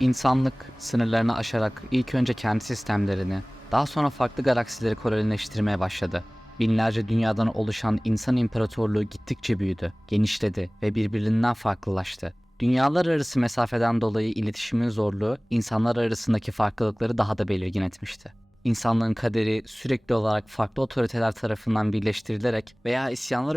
İnsanlık sınırlarını aşarak ilk önce kendi sistemlerini, daha sonra farklı galaksileri kolonileştirmeye başladı. Binlerce dünyadan oluşan insan imparatorluğu gittikçe büyüdü, genişledi ve birbirinden farklılaştı. Dünyalar arası mesafeden dolayı iletişimin zorluğu insanlar arasındaki farklılıkları daha da belirgin etmişti. İnsanlığın kaderi sürekli olarak farklı otoriteler tarafından birleştirilerek veya isyanlar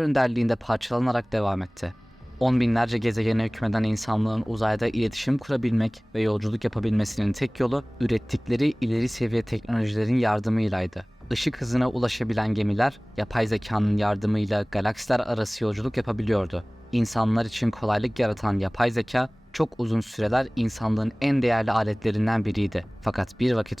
önderliğinde parçalanarak devam etti. On binlerce gezegene hükmeden insanlığın uzayda iletişim kurabilmek ve yolculuk yapabilmesinin tek yolu ürettikleri ileri seviye teknolojilerin yardımıylaydı. Işık hızına ulaşabilen gemiler yapay zekanın yardımıyla galaksiler arası yolculuk yapabiliyordu. İnsanlar için kolaylık yaratan yapay zeka çok uzun süreler insanlığın en değerli aletlerinden biriydi. Fakat bir vakit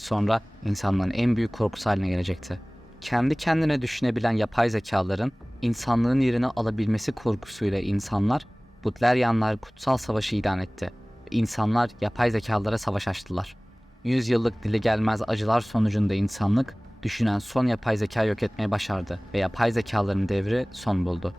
sonra insanlığın en büyük korkusu haline gelecekti. Kendi kendine düşünebilen yapay zekaların insanlığın yerini alabilmesi korkusuyla insanlar Butlerianlar kutsal savaşı ilan etti. İnsanlar yapay zekalara savaş açtılar. Yüzyıllık dile gelmez acılar sonucunda insanlık düşünen son yapay zeka yok etmeyi başardı ve yapay zekaların devri son buldu.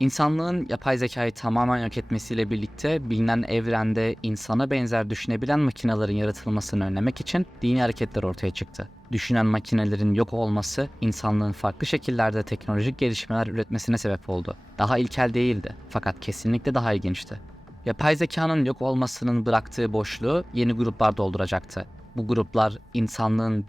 İnsanlığın yapay zekayı tamamen yok etmesiyle birlikte bilinen evrende insana benzer düşünebilen makinelerin yaratılmasını önlemek için dini hareketler ortaya çıktı. Düşünen makinelerin yok olması insanlığın farklı şekillerde teknolojik gelişmeler üretmesine sebep oldu. Daha ilkel değildi fakat kesinlikle daha ilginçti. Yapay zekanın yok olmasının bıraktığı boşluğu yeni gruplar dolduracaktı. Bu gruplar insanlığın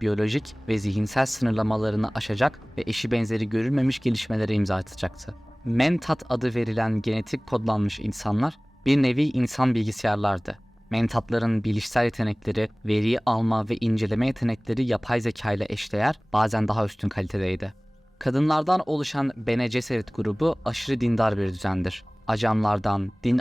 biyolojik ve zihinsel sınırlamalarını aşacak ve eşi benzeri görülmemiş gelişmelere imza atacaktı. Mentat adı verilen genetik kodlanmış insanlar bir nevi insan bilgisayarlardı. Mentatların bilişsel yetenekleri, veri alma ve inceleme yetenekleri yapay zeka ile eşdeğer, bazen daha üstün kalitedeydi. Kadınlardan oluşan Bene Gesserit grubu aşırı dindar bir düzendir. Ajanlardan, din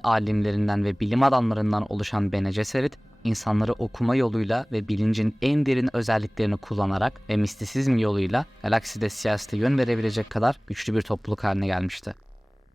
alimlerinden ve bilim adamlarından oluşan Bene Gesserit, insanları okuma yoluyla ve bilincin en derin özelliklerini kullanarak ve mistisizm yoluyla galakside siyasete yön verebilecek kadar güçlü bir topluluk haline gelmişti.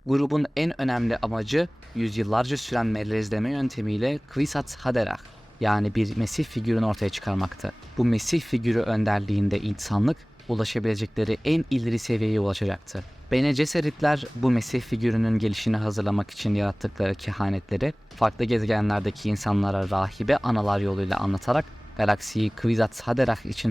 Grubun en önemli amacı yüzyıllarca süren melezleme yöntemiyle Kwisatz Haderach yani bir Mesih figürünü ortaya çıkarmaktı. Bu Mesih figürü önderliğinde insanlık ulaşabilecekleri en ileri seviyeye ulaşacaktı. Bene Gesseritler bu Mesih figürünün gelişini hazırlamak için yarattıkları kehanetleri farklı gezegenlerdeki insanlara rahibe analar yoluyla anlatarak galaksiyi Kwisatz Haderach için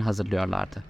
hazırlıyorlardı.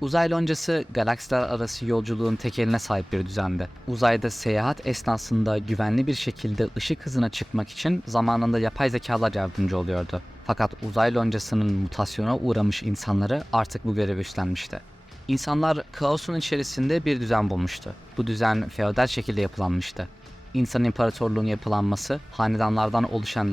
Uzay loncası galaksiler arası yolculuğun tekeline sahip bir düzendi. Uzayda seyahat esnasında güvenli bir şekilde ışık hızına çıkmak için zamanında yapay zekalar yardımcı oluyordu. Fakat uzay loncasının mutasyona uğramış insanları artık bu görevi üstlenmişti. İnsanlar kaosun içerisinde bir düzen bulmuştu. Bu düzen feodal şekilde yapılanmıştı. İnsan imparatorluğunun yapılanması hanedanlardan oluşan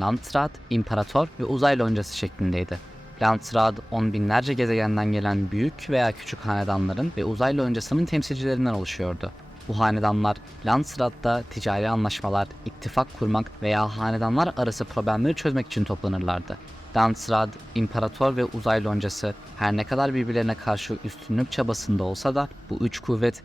Landrat, imparator ve uzay loncası şeklindeydi. Landsraad on binlerce gezegenden gelen büyük veya küçük hanedanların ve uzay loncasının temsilcilerinden oluşuyordu. Bu hanedanlar Landsraad'da ticari anlaşmalar, ittifak kurmak veya hanedanlar arası problemleri çözmek için toplanırlardı. Landsraad, imparator ve uzay loncası her ne kadar birbirlerine karşı üstünlük çabasında olsa da bu üç kuvvet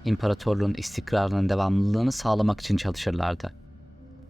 imparatorluğun istikrarının devamlılığını sağlamak için çalışırlardı.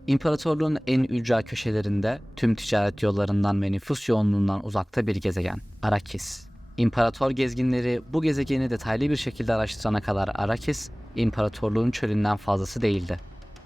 İmparatorluğun en ücra köşelerinde, tüm ticaret yollarından ve nüfus yoğunluğundan uzakta bir gezegen, Arakis. İmparator gezginleri bu gezegeni detaylı bir şekilde araştırana kadar Arakis, imparatorluğun çölünden fazlası değildi.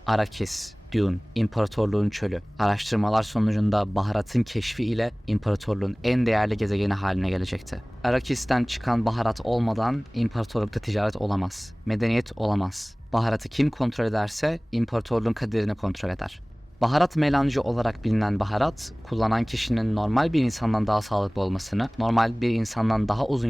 Arakis, Dune, imparatorluğun çölü. Araştırmalar sonucunda baharatın keşfi ile imparatorluğun en değerli gezegeni haline gelecekti. Arakis'ten çıkan baharat olmadan imparatorlukta ticaret olamaz, medeniyet olamaz. Baharatı kim kontrol ederse imparatorluğun kaderini kontrol eder. Baharat melancı olarak bilinen baharat, kullanan kişinin normal bir insandan daha sağlıklı olmasını, normal bir insandan daha uzun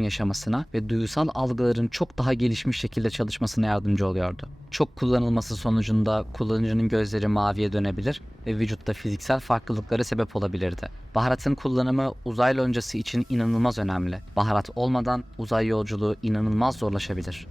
yaşamasına ve duygusal algıların çok daha gelişmiş şekilde çalışmasına yardımcı oluyordu. Çok kullanılması sonucunda kullanıcının gözleri maviye dönebilir ve vücutta fiziksel farklılıklara sebep olabilirdi. Baharatın kullanımı uzay loncası için inanılmaz önemli. Baharat olmadan uzay yolculuğu inanılmaz zorlaşabilir.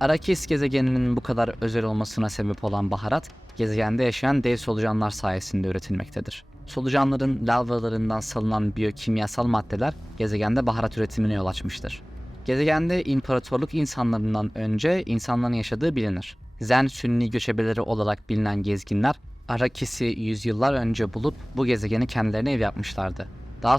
Arakis gezegeninin bu kadar özel olmasına sebep olan baharat, gezegende yaşayan dev solucanlar sayesinde üretilmektedir. Solucanların lavralarından salınan biyokimyasal maddeler gezegende baharat üretimine yol açmıştır. Gezegende imparatorluk insanlarından önce insanların yaşadığı bilinir. Zen Sünni göçebeleri olarak bilinen gezginler Arakis'i yüzyıllar önce bulup bu gezegeni kendilerine ev yapmışlardı. Daha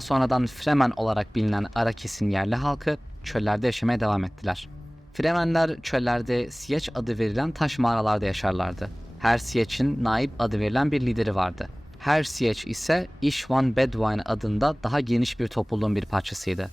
sonradan Fremen olarak bilinen Arakis'in yerli halkı çöllerde yaşamaya devam ettiler. Fremenler çöllerde Siyeç adı verilen taş mağaralarda yaşarlardı. Her Siyeç'in Naib adı verilen bir lideri vardı. Her Siege ise Ishwan Bedouin adında daha geniş bir topluluğun bir parçasıydı.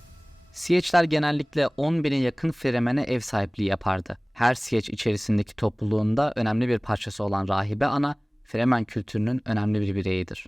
Siyeçler genellikle 10 bine yakın Fremen'e ev sahipliği yapardı. Her Siyeç içerisindeki topluluğunda önemli bir parçası olan rahibe ana, Fremen kültürünün önemli bir bireyidir.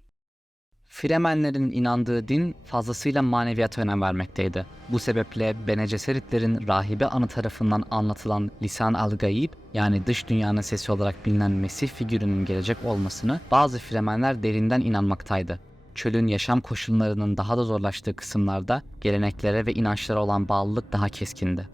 Fremenlerin inandığı din fazlasıyla maneviyata önem vermekteydi. Bu sebeple Bene Gesseritlerin rahibe anı tarafından anlatılan Lisan al-Gayib yani dış dünyanın sesi olarak bilinen Mesih figürünün gelecek olmasını bazı Fremenler derinden inanmaktaydı. Çölün yaşam koşullarının daha da zorlaştığı kısımlarda geleneklere ve inançlara olan bağlılık daha keskindi.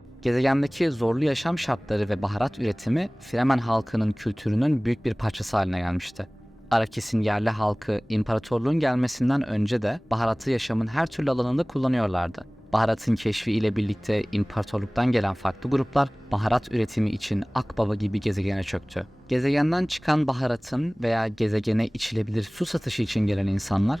Gezegendeki zorlu yaşam şartları ve baharat üretimi Fremen halkının kültürünün büyük bir parçası haline gelmişti. Arakis'in yerli halkı imparatorluğun gelmesinden önce de baharatı yaşamın her türlü alanında kullanıyorlardı. Baharatın keşfi ile birlikte imparatorluktan gelen farklı gruplar baharat üretimi için Akbaba gibi gezegene çöktü. Gezegenden çıkan baharatın veya gezegene içilebilir su satışı için gelen insanlar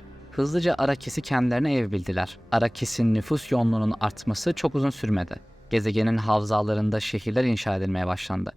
hızlıca Arakis'i kendilerine ev bildiler. Arakis'in nüfus yoğunluğunun artması çok uzun sürmedi. Gezegenin havzalarında şehirler inşa edilmeye başlandı.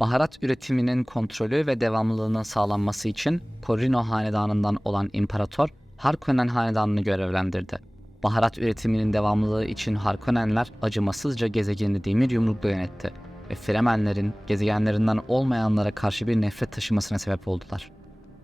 Baharat üretiminin kontrolü ve devamlılığının sağlanması için Corrino hanedanından olan imparator Harkonnen hanedanını görevlendirdi. Baharat üretiminin devamlılığı için Harkonnenler acımasızca gezegeni demir yumrukla yönetti ve Fremenlerin gezegenlerinden olmayanlara karşı bir nefret taşımasına sebep oldular.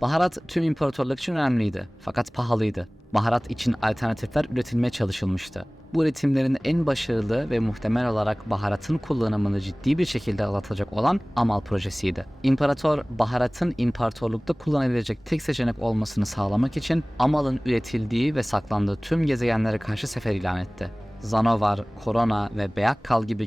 Baharat tüm imparatorluk için önemliydi fakat pahalıydı. Baharat için alternatifler üretilmeye çalışılmıştı. Bu üretimlerin en başarılı ve muhtemel olarak baharatın kullanımını ciddi bir şekilde azaltacak olan Amal projesiydi. İmparator, baharatın imparatorlukta kullanabilecek tek seçenek olmasını sağlamak için Amal'ın üretildiği ve saklandığı tüm gezegenlere karşı sefer ilan etti. Zanovar, Korona ve Beyakkal gibi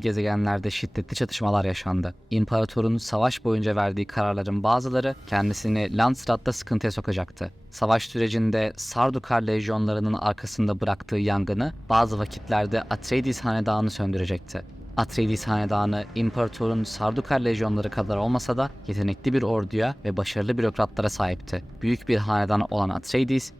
gezegenlerde şiddetli çatışmalar yaşandı. İmparatorun savaş boyunca verdiği kararların bazıları kendisini Landstadt'ta sıkıntıya sokacaktı. Savaş sürecinde Sardukar lejyonlarının arkasında bıraktığı yangını bazı vakitlerde Atreides hanedanı söndürecekti. Atreides hanedanı imparatorun Sardukar lejyonları kadar olmasa da yetenekli bir orduya ve başarılı bürokratlara sahipti. Büyük bir hanedan olan Atreides,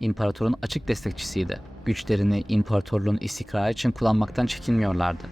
imparatorun açık destekçisiydi. Güçlerini imparatorluğun istikrarı için kullanmaktan çekinmiyorlardı.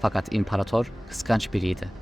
Fakat imparator kıskanç biriydi.